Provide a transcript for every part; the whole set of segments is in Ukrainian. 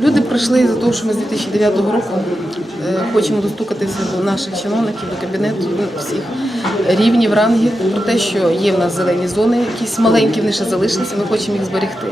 Люди прийшли за того, що ми з 2009 року е, хочемо достукатися до наших чиновників, до кабінету ну, всіх рівнів, рангів про те, що є в нас зелені зони, якісь маленькі, вони ще залишилися, ми хочемо їх зберегти.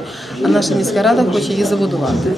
А наша міська рада хоче їх забудувати.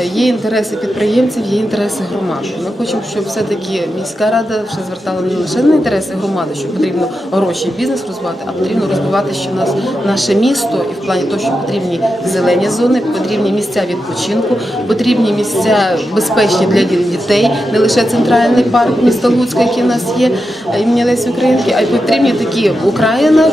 Е, Є інтереси підприємців, є інтереси громади. Ми хочемо, щоб все-таки міська рада вже звертала не лише на інтереси громади, що потрібно гроші і бізнес розвивати, а потрібно розвивати ще нас наше місто і в плані того, що потрібні зелені зони, потрібні місця відпочинку, потрібні місця безпечні для дітей, не лише центральний парк міста Луцька, який у нас є е, імені Лесі Українки, а й потрібні такі в Українах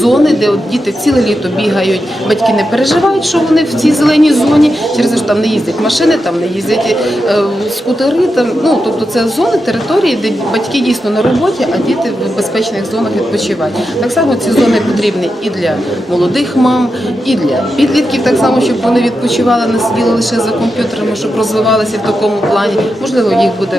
зони, де діти ціле літо бігають. Батьки не переживають, що вони в цій зеленій зоні, через те, що там не їздять машини, там не їздять е, скутери. Там ну тобто це зони території, де батьки дійсно на роботі, а діти в безпечних зонах відпочивають. Так само ці зони потрібні і для молодих мам, і для підлітків, так само, щоб вони відпочивали, не сиділи лише за комп'ютерами, щоб розвивалися в такому плані. Можливо, їх буде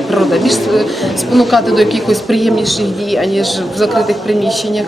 природа більш спонукати до якихось приємніших дій, аніж в закритих приміщеннях.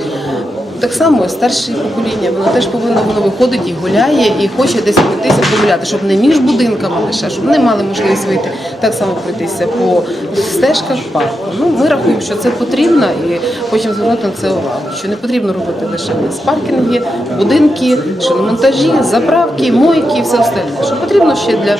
Так само старше покоління, воно теж повинно воно виходить і гуляє, і хоче десь пройтися погуляти, щоб не між будинками лише, щоб вони мали можливість вийти так само пройтися по стежках парку. Ну ми рахуємо, що це потрібно і хочемо звернути на це увагу. Що не потрібно робити лише нас паркінги, будинки, шиномонтажі, заправки, мойки і все остальне. Що потрібно ще для.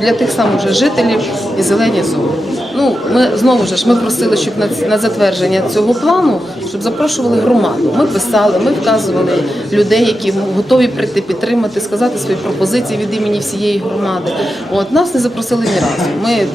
Для тих самих же жителів і зелені зони. Ну ми знову ж ми просили, щоб на, затвердження цього плану, щоб запрошували громаду. Ми писали, ми вказували людей, які готові прийти підтримати, сказати свої пропозиції від імені всієї громади. От нас не запросили ні разу. Ми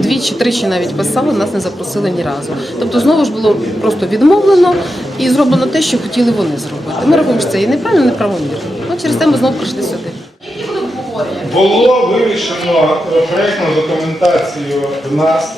двічі, тричі навіть писали, нас не запросили ні разу. Тобто знову ж було просто відмовлено і зроблено те, що хотіли вони зробити. Ми рахуємо, що це і неправильно, неправомірно. Ну через це ми знову прийшли сюди. Було вирішено е, проєктну документацію в нас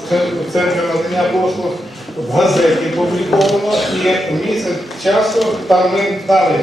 в центрі надання послуг в газеті публіковано і місяць часу там ми дали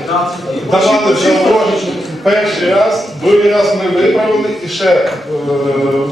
давали зауваження перший раз, другий раз ми виправили і ще е,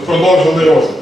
продовжили розгляд.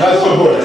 На сьогодні.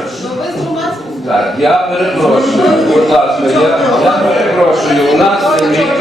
Так, я перепрошую, будь ласка, я, я перепрошую, у нас вікна.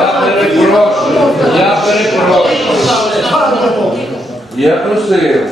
Я перепрошую, я перепрошую. Просив,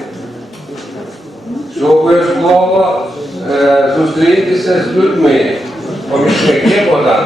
що обов'язково е, зустрітися з людьми. Помічник є Богдан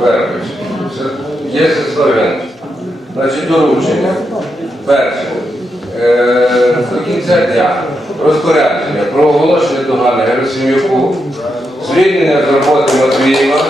Вербич. Є Славенко. Значить, доручення. Перше. Е, До кінця дня розпорядження про оголошення догани Герасим'юку, звільнення з роботи Матвієва,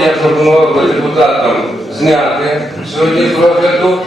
я пропонував депутатам зняти сьогодні з розгляду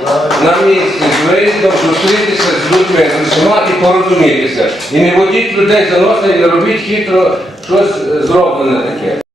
на місці з виїздом зустрітися з людьми з усіма і порозумітися. І не водіть людей за носа і не робіть хитро щось зроблене таке.